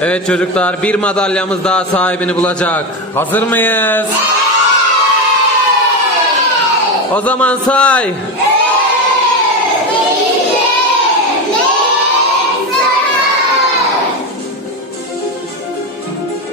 Evet çocuklar bir madalyamız daha sahibini bulacak. Hazır mıyız? O zaman say.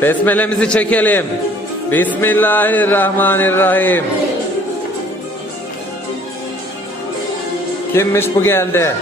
Besmelemizi çekelim. Bismillahirrahmanirrahim. Kimmiş bu geldi?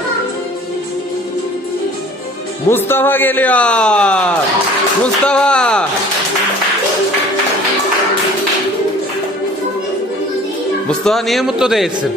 Mustafa geliyor. Mustafa. Mustafa niye mutlu değilsin?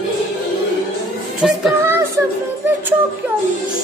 Mustafa. Her seferinde çok yanlış.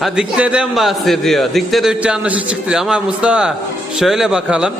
Ha dikteden bahsediyor. Diktede 3 yanlışı çıktı ama Mustafa şöyle bakalım.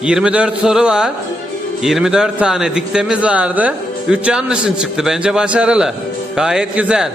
24 soru var. 24 tane diktemiz vardı. 3 yanlışın çıktı. Bence başarılı. Gayet güzel.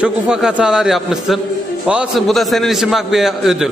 Çok ufak hatalar yapmışsın. Olsun bu da senin için bak bir ödül.